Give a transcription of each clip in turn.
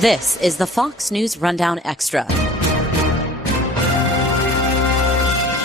This is the Fox News Rundown Extra.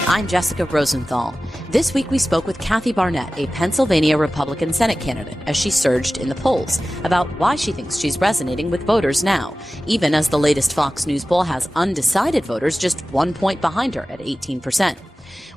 I'm Jessica Rosenthal. This week we spoke with Kathy Barnette, a Pennsylvania Republican Senate candidate, as she surged in the polls about why she thinks she's resonating with voters now, even as the latest Fox News poll has undecided voters just one point behind her at 18%.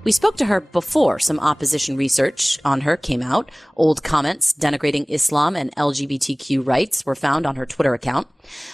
We spoke to her before some opposition research on her came out. Old comments denigrating Islam and LGBTQ rights were found on her Twitter account.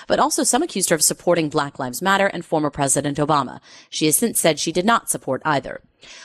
But also some accused her of supporting Black Lives Matter and former President Obama. She has since said she did not support either.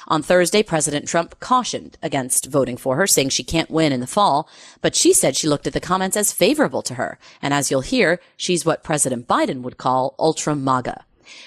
On Thursday, President Trump cautioned against voting for her, saying she can't win in the fall, but she said she looked at the comments as favorable to her. And as you'll hear, she's what President Biden would call ultra MAGA.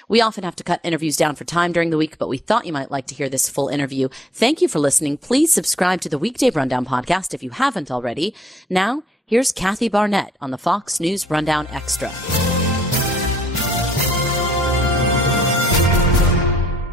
We often have to cut interviews down for time during the week, but we thought you might like to hear this full interview. Thank you for listening. Please subscribe to the Weekday Rundown podcast if you haven't already. Now, here's Kathy Barnette on the Fox News Rundown Extra.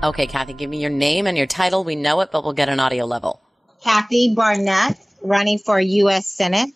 Okay, Kathy, give me your name and your title. We know it, but we'll get an audio level. Kathy Barnette, running for U.S. Senate.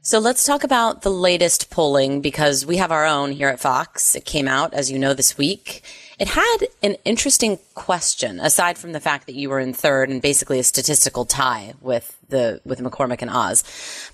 So let's talk about the latest polling because we have our own here at Fox. It came out, as you know, this week. It had an interesting question, aside from the fact that you were in third and basically a statistical tie with the with McCormick and Oz.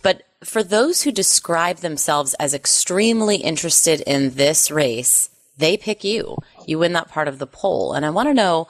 But for those who describe themselves as extremely interested in this race, they pick you. You win that part of the poll. And I want to know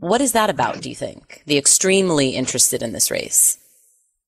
what is that about, do you think? The extremely interested in this race.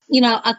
You know, a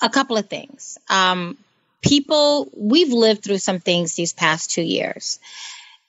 a couple of things. Um, people, we've lived through some things these past two years.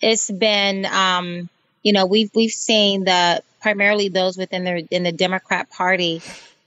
It's been, um, you know, we've we've seen the primarily those within the in the Democrat Party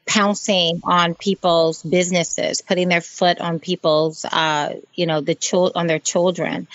pouncing on people's businesses, putting their foot on people's, uh, you know, the child on their children,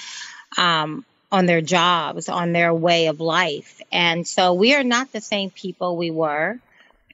um, on their jobs, on their way of life, and so we are not the same people we were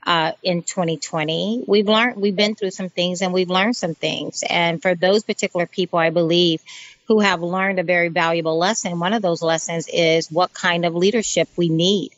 uh, in 2020. We've learned, we've been through some things and we've learned some things. And for those particular people, I believe, who have learned a very valuable lesson, one of those lessons is what kind of leadership we need.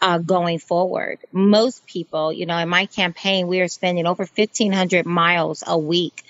Uh, going forward, most people, you know, in my campaign, we are spending over 1,500 miles a week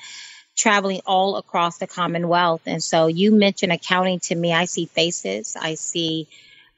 traveling all across the Commonwealth. And so you mentioned accounting to me. I see faces, I see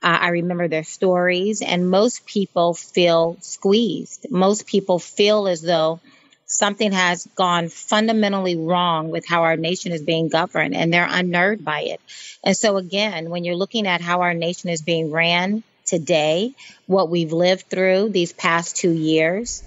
uh, I remember their stories, and most people feel squeezed. Most people feel as though something has gone fundamentally wrong with how our nation is being governed, and they're unnerved by it. And so, again, when you're looking at how our nation is being ran today, what we've lived through these past two years,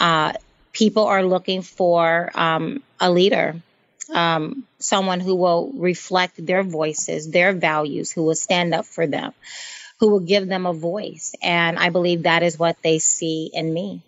uh, people are looking for um, a leader um, someone who will reflect their voices, their values, who will stand up for them, who will give them a voice. And I believe that is what they see in me.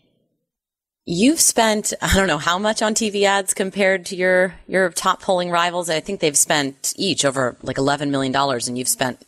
You've spent I don't know how much on TV ads compared to your your top polling rivals. I think they've spent each over like 11 million dollars and you've spent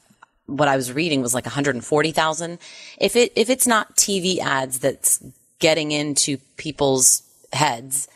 what I was reading was like 140,000. If it if it's not TV ads that's getting into people's heads,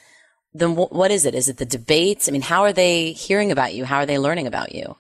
then w- what is it? Is it the debates? I mean, how are they hearing about you? How are they learning about you?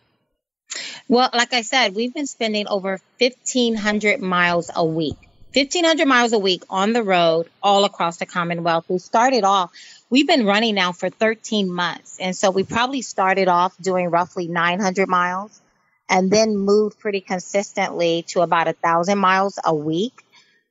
Well, like I said, we've been spending over 1,500 miles a week. 1,500 miles a week on the road all across the Commonwealth. We started off, we've been running now for 13 months. And so we probably started off doing roughly 900 miles and then moved pretty consistently to about a thousand miles a week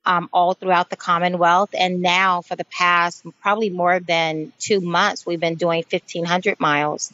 um, all throughout the Commonwealth. And now, for the past probably more than two months, we've been doing 1,500 miles,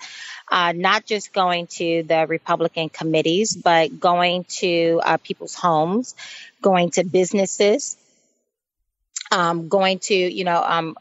uh, not just going to the Republican committees, but going to uh, people's homes, going to businesses, um, going to, you know, um,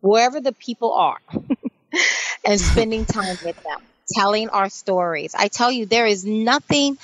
wherever the people are, and spending time with them, telling our stories. I tell you, there is nothing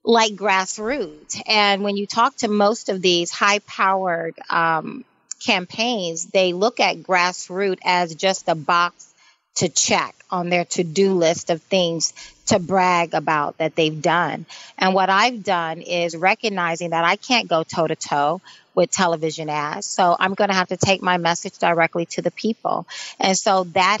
like grassroots. And when you talk to most of these high powered um, campaigns, they look at grassroots as just a box to check on their to do list of things to brag about that they've done. And what I've done is recognizing that I can't go toe to toe with television ads. So I'm going to have to take my message directly to the people. And so that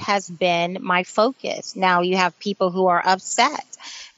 has been my focus. Now you have people who are upset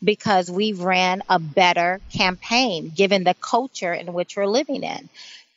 because we ran a better campaign given the culture in which we're living in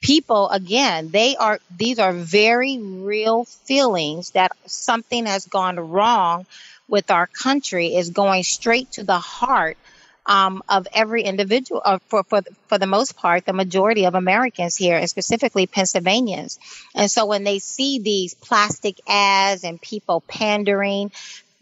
people again they are these are very real feelings that something has gone wrong with our country is going straight to the heart um, of every individual, uh, for, for, for the most part, the majority of Americans here, and specifically Pennsylvanians. And so when they see these plastic ads and people pandering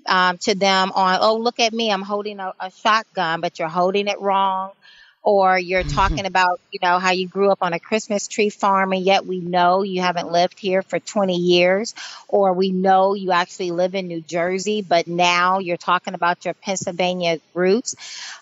um, to them on, oh, look at me, I'm holding a, a shotgun, but you're holding it wrong or you're mm-hmm. talking about, you know, how you grew up on a Christmas tree farm and yet we know you haven't lived here for 20 years, or we know you actually live in New Jersey, but now you're talking about your Pennsylvania roots.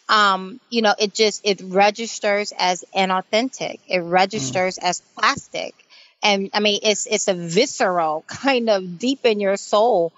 Um, you know, it just, it registers as inauthentic. It registers mm. as plastic. And I mean, it's, it's a visceral kind of deep in your soul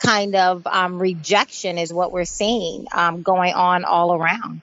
kind of um, rejection is what we're seeing um, going on all around.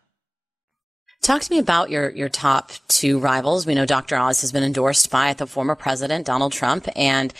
Talk to me about your, your top two rivals. We know Dr. Oz has been endorsed by the former president, Donald Trump, and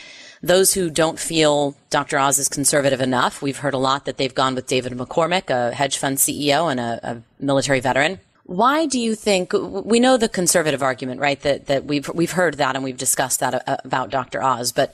those who don't feel Dr. Oz is conservative enough, we've heard a lot that they've gone with David McCormick, a hedge fund CEO and a, a military veteran. Why do you think we know the conservative argument, right? That that we've we've heard that and we've discussed that uh, about Dr. Oz, but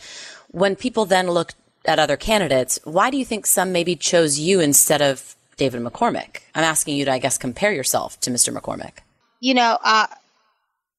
when people then look at other candidates, why do you think some maybe chose you instead of David McCormick. I'm asking you to, I guess, compare yourself to Mr. McCormick. You know, uh,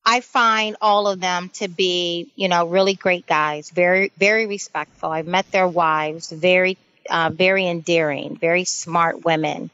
I find all of them to be, you know, really great guys, very, very respectful. I've met their wives, very, uh, very endearing, very smart women.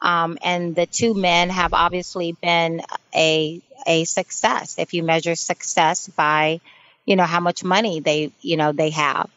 Um, and the two men have obviously been a a success if you measure success by, you know, how much money they, you know, they have.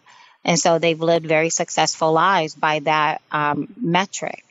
And so they've lived very successful lives by that um, metric.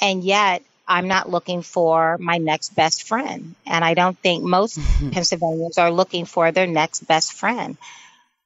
And yet, I'm not looking for my next best friend. And I don't think most mm-hmm. Pennsylvanians are looking for their next best friend.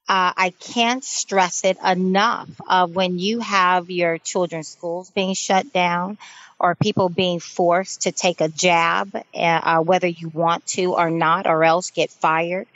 Uh, I can't stress it enough uh, when you have your children's schools being shut down or people being forced to take a jab, uh, whether you want to or not, or else get fired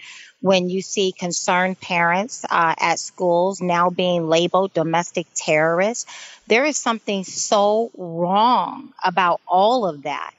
when you see concerned parents uh, at schools now being labeled domestic terrorists. There is something so wrong about all of that.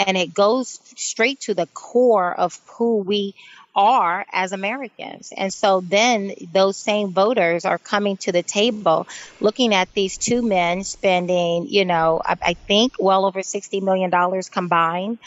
And it goes straight to the core of who we are as Americans. And so then those same voters are coming to the table looking at these two men spending, you know, I, I think well over $60 million combined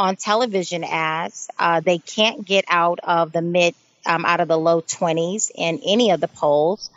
on television ads. Uh, they can't get out of the mid, um, out of the low 20s in any of the polls.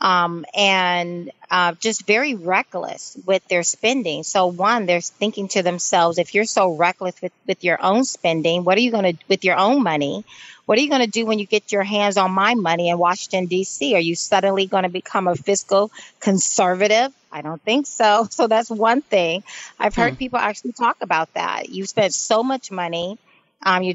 Um, and uh, just very reckless with their spending. So, one, they're thinking to themselves, if you're so reckless with, with your own spending, what are you going to, with your own money, what are you going to do when you get your hands on my money in Washington, D.C.? Are you suddenly going to become a fiscal conservative? I don't think so. So that's one thing. I've heard hmm. people actually talk about that. You spent so much money. Um, you're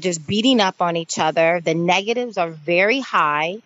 just beating up on each other. The negatives are very high.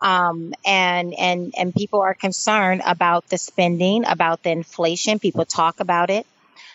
Um, and and and people are concerned about the spending, about the inflation. People talk about it.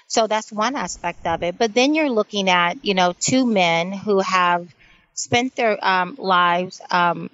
So that's one aspect of it. But then you're looking at, you know, two men who have spent their um, lives um,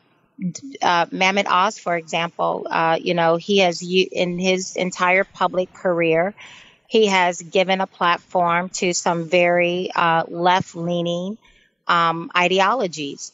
uh, Oz, for example, uh, you know, he has in his entire public career, he has given a platform to some very uh, left-leaning um, ideologies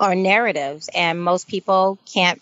or narratives, and most people can't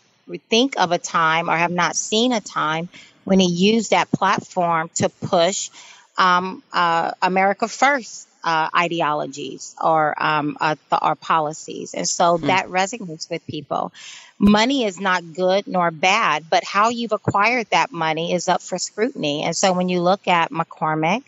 think of a time or have not seen a time when he used that platform to push um, uh, America First uh, ideologies or um, uh, th- or policies, and so mm. that resonates with people. Money is not good nor bad, but how you've acquired that money is up for scrutiny. And so when you look at McCormick,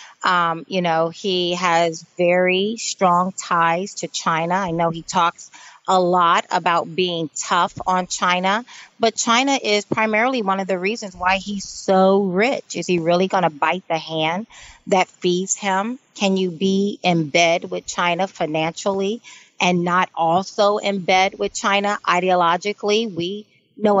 um, you know, he has very strong ties to China. I know he talks a lot about being tough on China, but China is primarily one of the reasons why he's so rich. Is he really going to bite the hand that feeds him? Can you be in bed with China financially and not also in bed with China ideologically? We know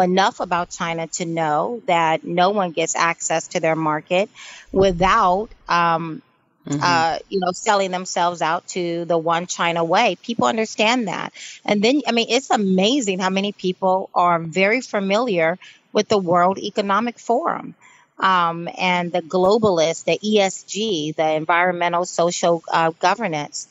enough about China to know that no one gets access to their market without um, Mm-hmm. Uh, you know, selling themselves out to the one China way. People understand that. And then, I mean, it's amazing how many people are very familiar with the World Economic Forum. Um, and the globalists, the ESG, the environmental social uh, governance,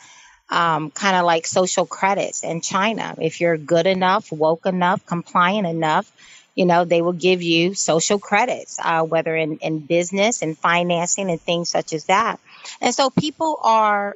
um, kind of like social credits in China. If you're good enough, woke enough, compliant enough, you know, they will give you social credits, uh, whether in, in business and financing and things such as that. And so people are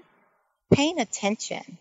paying attention.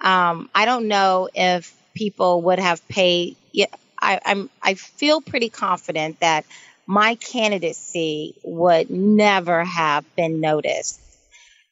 Um, I don't know if people would have paid. Yeah, I, I'm. I feel pretty confident that my candidacy would never have been noticed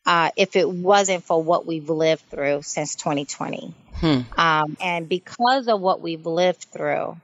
uh, if it wasn't for what we've lived through since 2020. Hmm. Um, and because of what we've lived through,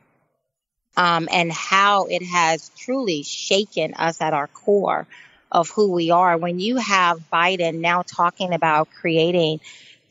um, and how it has truly shaken us at our core, of who we are. When you have Biden now talking about creating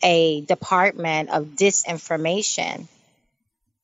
a department of disinformation,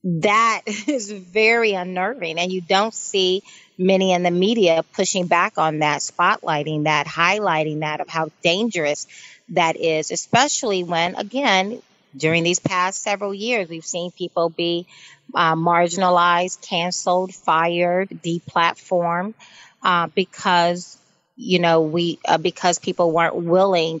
that is very unnerving. And you don't see many in the media pushing back on that, spotlighting that, highlighting that of how dangerous that is, especially when, again, during these past several years, we've seen people be uh, marginalized, canceled, fired, deplatformed uh, because you know, we uh, because people weren't willing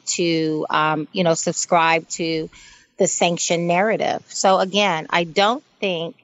to, um, you know, subscribe to the sanction narrative. So again, I don't think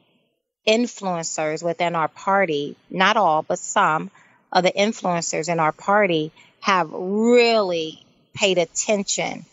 influencers within our party, not all, but some of the influencers in our party have really paid attention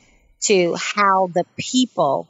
to how the people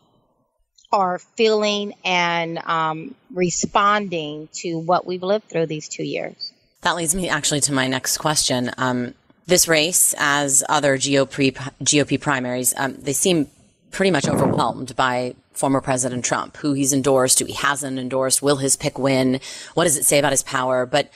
are feeling and um, responding to what we've lived through these two years. That leads me actually to my next question. Um, this race, as other GOP, GOP primaries, um, they seem pretty much overwhelmed by former President Trump, who he's endorsed, who he hasn't endorsed. Will his pick win? What does it say about his power? But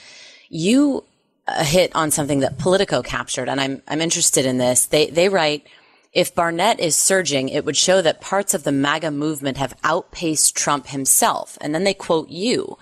you uh, hit on something that Politico captured, and I'm I'm interested in this. They they write. If Barnette is surging, it would show that parts of the MAGA movement have outpaced Trump himself. And then they quote you.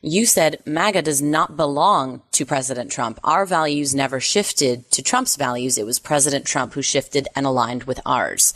You said MAGA does not belong to President Trump. Our values never shifted to Trump's values. It was President Trump who shifted and aligned with ours.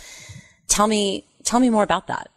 Tell me, tell me more about that.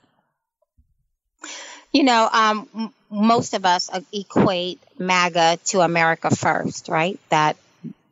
You know, um, most of us equate MAGA to America first, right? That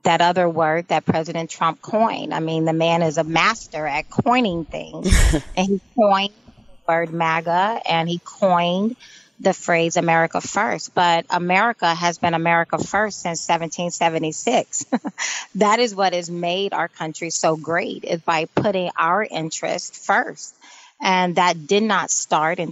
that other word that President Trump coined. I mean, the man is a master at coining things, and he coined the word MAGA, and he coined the phrase America first, but America has been America first since 1776. that is what has made our country so great is by putting our interest first. And that did not start in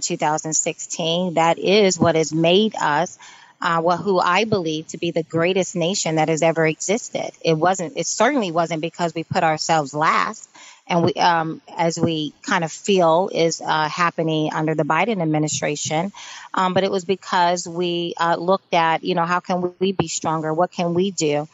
2016. That is what has made us uh, well, who I believe to be the greatest nation that has ever existed. It wasn't, it certainly wasn't because we put ourselves last and we, um, as we kind of feel is uh, happening under the Biden administration. Um, but it was because we uh, looked at, you know, how can we be stronger? What can we do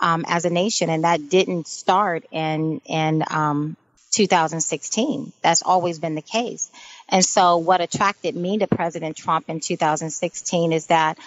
um, as a nation? And that didn't start in in um, 2016. That's always been the case. And so, what attracted me to President Trump in 2016 is that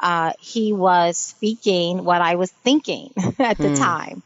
uh, he was speaking what I was thinking at the hmm. time.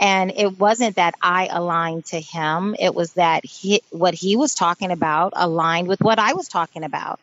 And it wasn't that I aligned to him. It was that he, what he was talking about aligned with what I was talking about.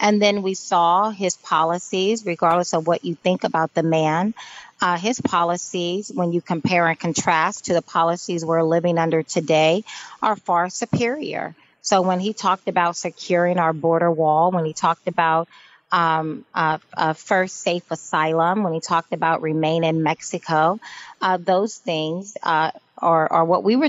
And then we saw his policies, regardless of what you think about the man, uh, his policies, when you compare and contrast to the policies we're living under today, are far superior. So when he talked about securing our border wall, when he talked about um, uh, uh, first safe asylum, when he talked about remain in Mexico, uh, those things uh, or, or what we were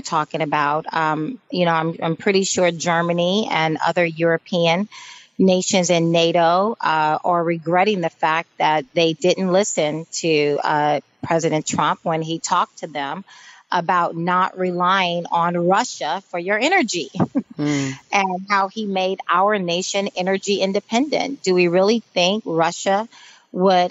talking about. Um, you know, I'm, I'm pretty sure Germany and other European nations in NATO uh, are regretting the fact that they didn't listen to uh, President Trump when he talked to them about not relying on Russia for your energy mm. and how he made our nation energy independent. Do we really think Russia would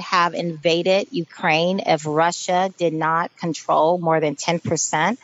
have invaded Ukraine if Russia did not control more than 10%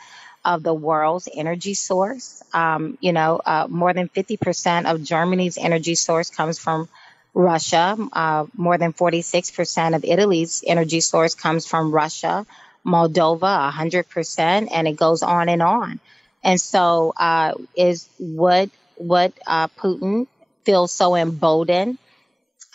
of the world's energy source? Um, you know, uh, more than 50% of Germany's energy source comes from Russia. Uh, more than 46% of Italy's energy source comes from Russia. Moldova, 100%, and it goes on and on. And so, uh, is would would uh, Putin feels so emboldened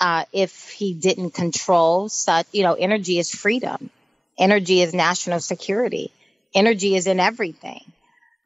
uh, if he didn't control such? You know, energy is freedom. Energy is national security. Energy is in everything.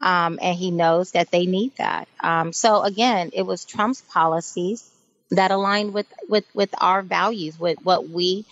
Um, and he knows that they need that. Um, so again, it was Trump's policies that aligned with, with, with our values, with what we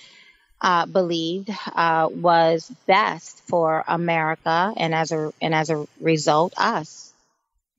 uh, believed uh, was best for America, and as a and as a result, us.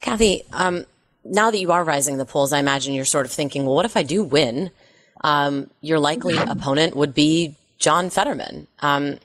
Kathy, um, now that you are rising the polls, I imagine you're sort of thinking, well, what if I do win? Um, your likely opponent would be John Fetterman. Um,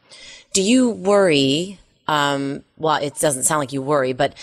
do you worry? Um, well, it doesn't sound like you worry, but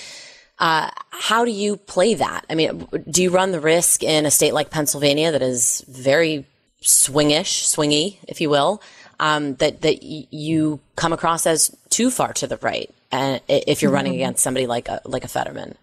uh, how do you play that? I mean, do you run the risk in a state like Pennsylvania that is very swingish, swingy, if you will, um, that that y- you come across as too far to the right, and if you're mm-hmm. running against somebody like a like a Fetterman.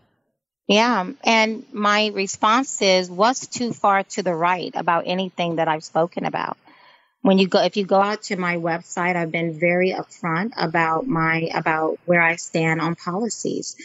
Yeah, and my response is, what's too far to the right about anything that I've spoken about? When you go, if you go out to my website, I've been very upfront about my about where I stand on policies.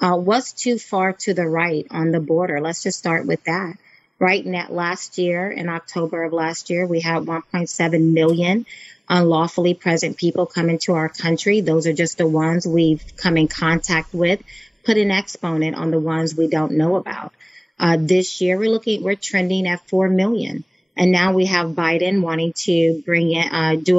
Uh, what's too far to the right on the border? Let's just start with that. Right now, last year in October of last year, we had 1.7 million unlawfully present people come into our country. Those are just the ones we've come in contact with. Put an exponent on the ones we don't know about. Uh, this year, we're looking, we're trending at 4 million. And now we have Biden wanting to bring it, uh, do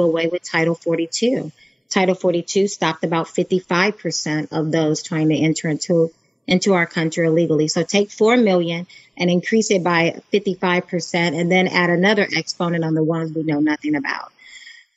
away with Title 42. Title 42 stopped about 55% of those trying to enter into into our country illegally. So take 4 million and increase it by 55% and then add another exponent on the ones we know nothing about.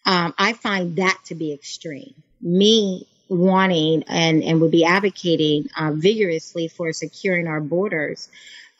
Um, I find that to be extreme. Me wanting and, and would be advocating uh, vigorously for securing our borders,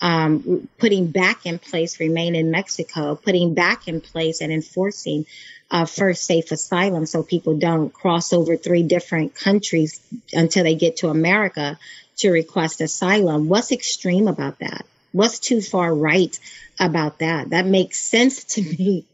um, putting back in place Remain in Mexico, putting back in place and enforcing uh, first safe asylum so people don't cross over three different countries until they get to America to request asylum. What's extreme about that? What's too far right about that? That makes sense to me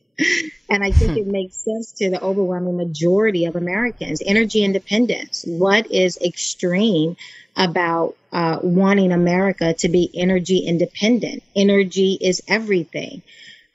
and I think hmm. it makes sense to the overwhelming majority of Americans. Energy independence. What is extreme about uh, wanting America to be energy independent? Energy is everything.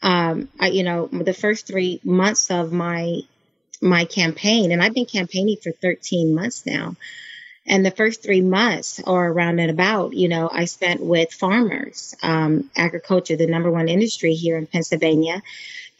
Um, I, you know, the first three months of my my campaign, and I've been campaigning for 13 months now. And the first three months or around and about, you know, I spent with farmers, um, agriculture, the number one industry here in Pennsylvania.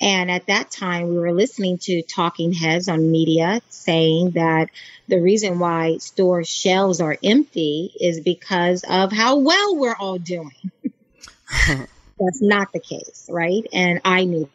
And at that time, we were listening to talking heads on media saying that the reason why store shelves are empty is because of how well we're all doing. That's not the case, right? And I knew.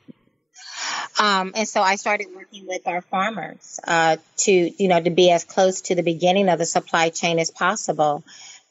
Um, and so I started working with our farmers uh, to, you know, to be as close to the beginning of the supply chain as possible.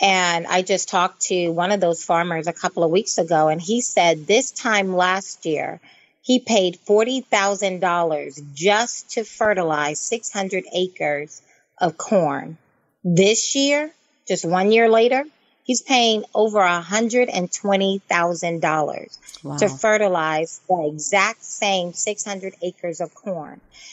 And I just talked to one of those farmers a couple of weeks ago, and he said this time last year, he paid $40,000 just to fertilize 600 acres of corn. This year, just one year later, he's paying over $120,000 wow. to fertilize the exact same 600 acres of corn.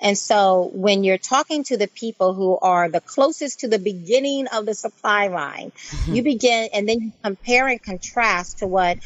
And so when you're talking to the people who are the closest to the beginning of the supply line, mm-hmm. you begin and then you compare and contrast to what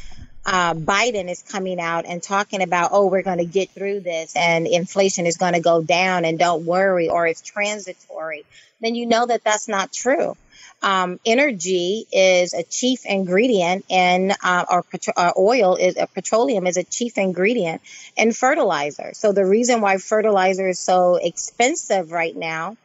uh, Biden is coming out and talking about, oh, we're going to get through this and inflation is going to go down and don't worry or it's transitory, then you know that that's not true. Um, energy is a chief ingredient in, uh, or uh, oil is uh, petroleum is a chief ingredient in fertilizer. So the reason why fertilizer is so expensive right now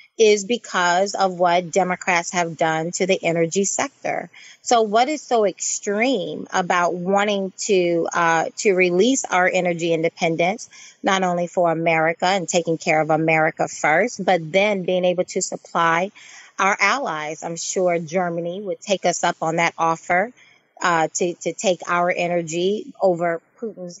is because of what Democrats have done to the energy sector. So, what is so extreme about wanting to uh, to release our energy independence, not only for America and taking care of America first, but then being able to supply our allies? I'm sure Germany would take us up on that offer uh, to to take our energy over Putin's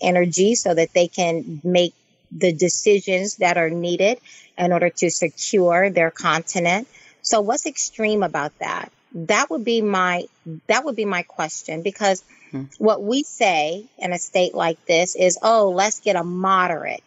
energy, so that they can make the decisions that are needed in order to secure their continent. So what's extreme about that? That would be my that would be my question because hmm. what we say in a state like this is, "Oh, let's get a moderate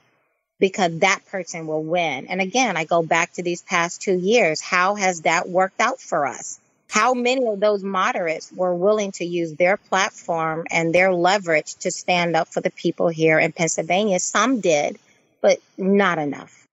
because that person will win." And again, I go back to these past 2 years. How has that worked out for us? How many of those moderates were willing to use their platform and their leverage to stand up for the people here in Pennsylvania? Some did, but not enough.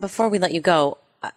Before we let you go, uh,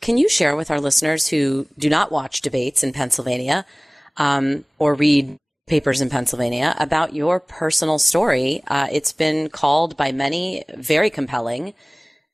can you share with our listeners who do not watch debates in Pennsylvania um, or read papers in Pennsylvania about your personal story? Uh, it's been called by many very compelling.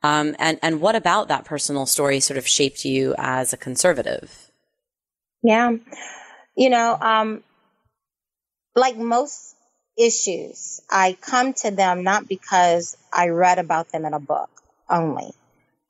Um, and and what about that personal story sort of shaped you as a conservative? Yeah, you know, um, like most issues, I come to them not because I read about them in a book only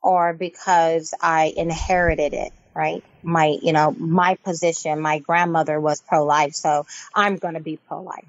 or because I inherited it, right? My, you know, my position, my grandmother was pro life, so I'm going to be pro life.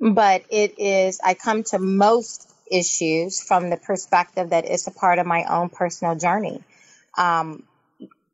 But it is, I come to most issues from the perspective that it's a part of my own personal journey. Um,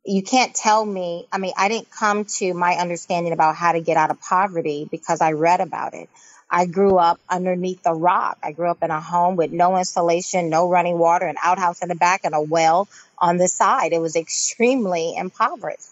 you can't tell me, I mean, I didn't come to my understanding about how to get out of poverty because I read about it. I grew up underneath the rock. I grew up in a home with no insulation, no running water, an outhouse in the back, and a well on the side. It was extremely impoverished.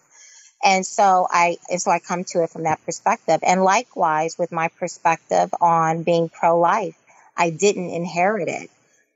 And so I and so I come to it from that perspective. And likewise with my perspective on being pro life, I didn't inherit it.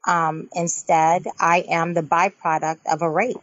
Um, instead, I am the byproduct of a rape.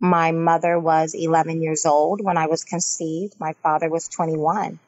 My mother was 11 years old when I was conceived. My father was 21.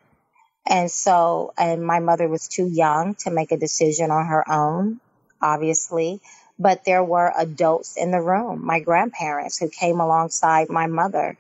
And so, and my mother was too young to make a decision on her own, obviously. But there were adults in the room, my grandparents who came alongside my mother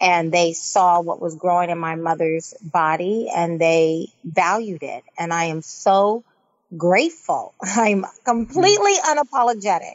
and they saw what was growing in my mother's body and they valued it. And I am so grateful. I'm mm. completely unapologetic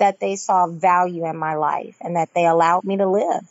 that they saw value in my life and that they allowed me to live.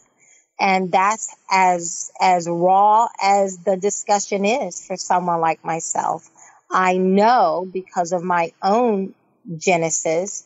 And that's as as raw as the discussion is for someone like myself. I know because of my own genesis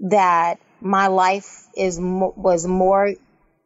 that my life is was more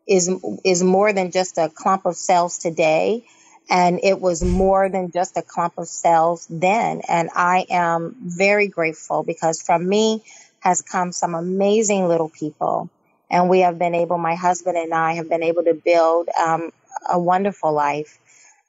is is more than just a clump of cells today. And it was more than just a clump of cells then. And i am very grateful because from me has come some amazing little people and we have been able, my husband and I have been able to build um, a wonderful life.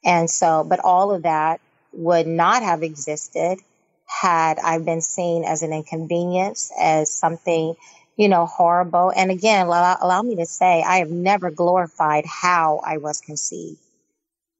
And so, but all of that would not have existed had I been seen as an inconvenience, as something, you know, horrible. And again, allow, allow me to say, I have never glorified how I was conceived.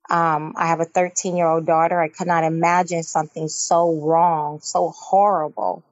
Um, I have a 13 year old daughter. I could not imagine something so wrong, so horrible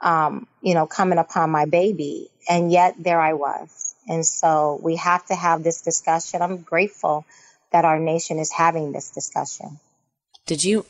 um, you know, coming upon my baby. And yet there I was. And so we have to have this discussion. I'm grateful that our nation is having this discussion. Did you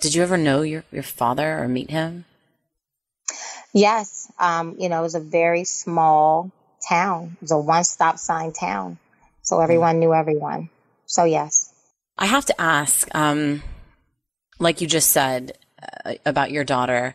did you ever know your, your father or meet him? Yes. Um, you know, it was a very small town. It was a one stop sign town. So everyone mm. knew everyone. So yes. I have to ask, um, like you just said uh, about your daughter,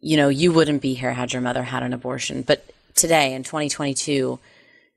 you know, you wouldn't be here had your mother had an abortion. But today in 2022,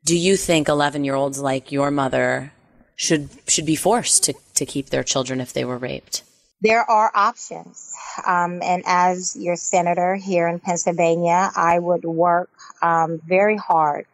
do you think 11 year olds like your mother should should be forced to, to keep their children if they were raped? There are options. Um, and as your senator here in Pennsylvania, I would work um, very hard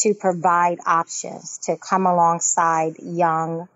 to provide options to come alongside young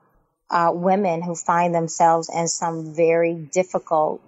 uh, women who find themselves in some very difficult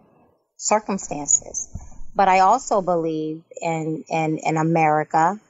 circumstances. But I also believe in in, in America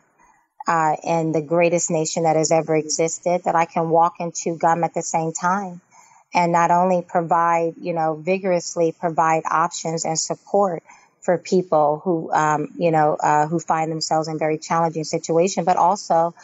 uh, and the greatest nation that has ever existed that I can walk and chew gum at the same time and not only provide, you know, vigorously provide options and support, for people who, um, you know, uh, who find themselves in very challenging situation, but also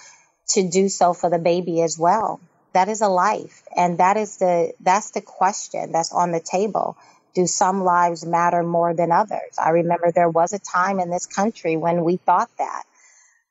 to do so for the baby as well. That is a life. And that is the, that's the question that's on the table. Do some lives matter more than others? I remember there was a time in this country when we thought that.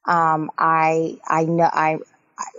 Um, I, I know, I,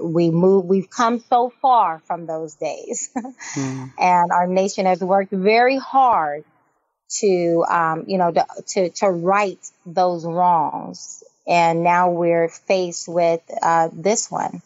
we move, we've come so far from those days. mm. And our nation has worked very hard to, um, you know, to, to, to, right those wrongs. And now we're faced with uh, this one.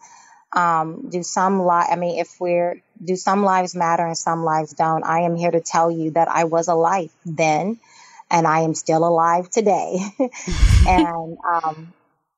Um, do some li- I mean, if we're, do some lives matter and some lives don't? I am here to tell you that I was alive then and I am still alive today. and, um,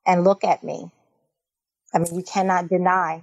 and look at me. I mean, you cannot deny.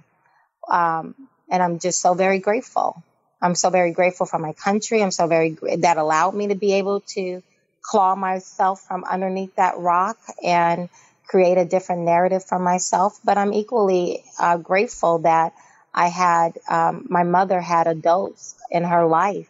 Um, and I'm just so very grateful. I'm so very grateful for my country. I'm so very that allowed me to be able to claw myself from underneath that rock and create a different narrative for myself. But I'm equally uh, grateful that I had um, my mother had adults in her life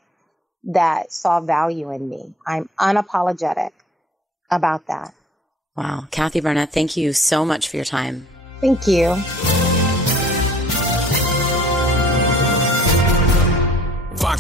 that saw value in me. I'm unapologetic about that. Wow. Kathy Barnette, thank you so much for your time. Thank you.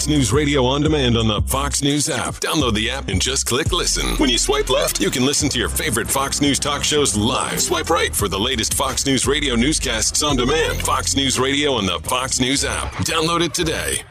Fox News Radio on demand on the Fox News app. Download the app and just click listen. When you swipe left, you can listen to your favorite Fox News talk shows live. Swipe right for the latest Fox News Radio newscasts on demand. Fox News Radio on the Fox News app. Download it today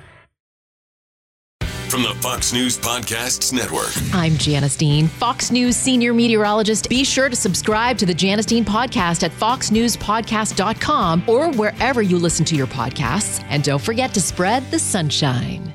from the Fox News Podcasts Network. I'm Janice Dean, Fox News senior meteorologist. Be sure to subscribe to the Janice Dean podcast at foxnewspodcast.com or wherever you listen to your podcasts. And don't forget to spread the sunshine.